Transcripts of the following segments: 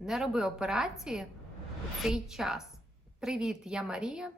Не роби операції у цей час. Привіт, я Марія,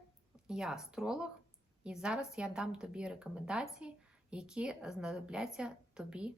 я астролог, і зараз я дам тобі рекомендації, які знадобляться тобі,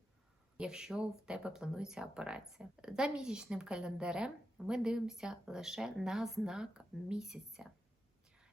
якщо в тебе планується операція. За місячним календарем ми дивимося лише на знак місяця.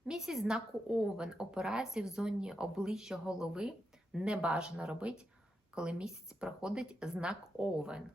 Місяць знаку Овен операції в зоні обличчя голови не бажано робити, коли місяць проходить знак Овен.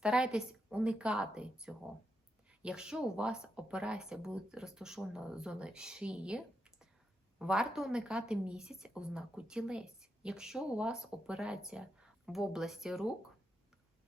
Старайтесь уникати цього. Якщо у вас операція буде розташована зона шиї, варто уникати місяць у знаку тілець. Якщо у вас операція в області рук,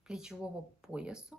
плічового поясу,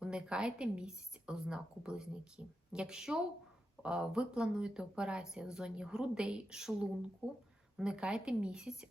уникайте місяць у знаку близнюки. Якщо ви плануєте операцію в зоні грудей, шлунку, уникайте місяць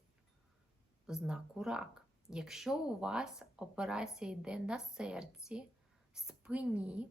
знаку рак. Якщо у вас операція йде на серці, спині,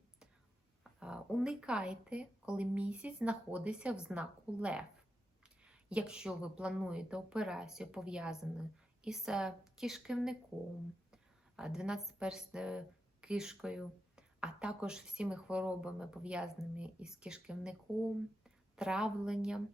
уникайте, коли місяць знаходиться в знаку лев. Якщо ви плануєте операцію пов'язану із е, кишківником, 12-перстною кишкою, а також всіми хворобами, пов'язаними із кишківником, травленням,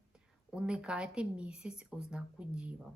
уникайте місяць у знаку Діва.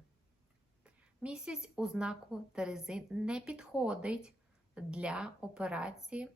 Місяць у знаку Терези не підходить для операції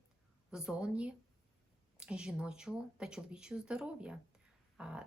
в зоні жіночого та чоловічого здоров'я.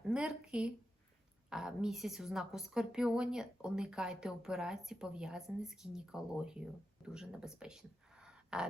Нирки, місяць у знаку Скорпіоні, уникайте операцій, пов'язані з гінекологією. Дуже небезпечно.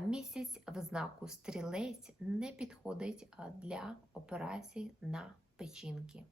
Місяць в знаку Стрілець не підходить для операцій на печінки,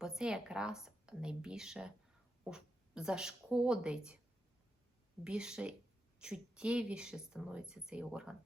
бо це якраз найбільше зашкодить, більше чуттєвіше становиться цей орган,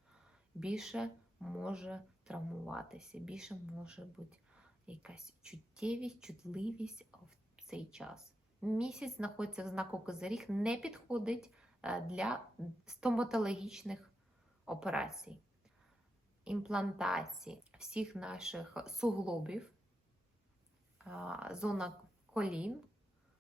більше може травмуватися, більше може бути якась чуттєвість, чутливість в цей час. Місяць знаходиться в знаку Козиріг, не підходить е, для стоматологічних операцій, імплантацій всіх наших суглобів, зона колін,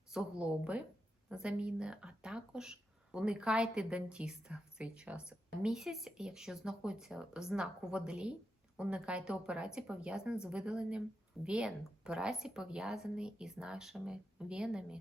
суглоби заміни, а також уникайте дантіста в цей час. Місяць, якщо знаходиться в знаку водолій, уникайте операцій, пов'язані з видаленням вен. Операції пов'язані із нашими венами.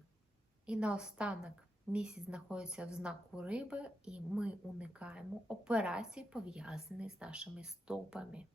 І наостанок місяць знаходиться в знаку риби, і ми уникаємо операцій, пов'язані з нашими стопами.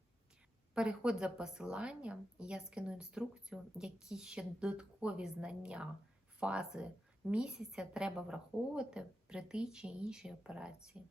Переходь за посиланням, я скину інструкцію, які ще додаткові знання фази місяця треба враховувати при тій чи іншій операції.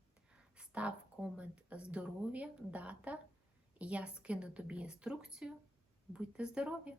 Став комент здоров'я, дата, я скину тобі інструкцію. Будьте здорові!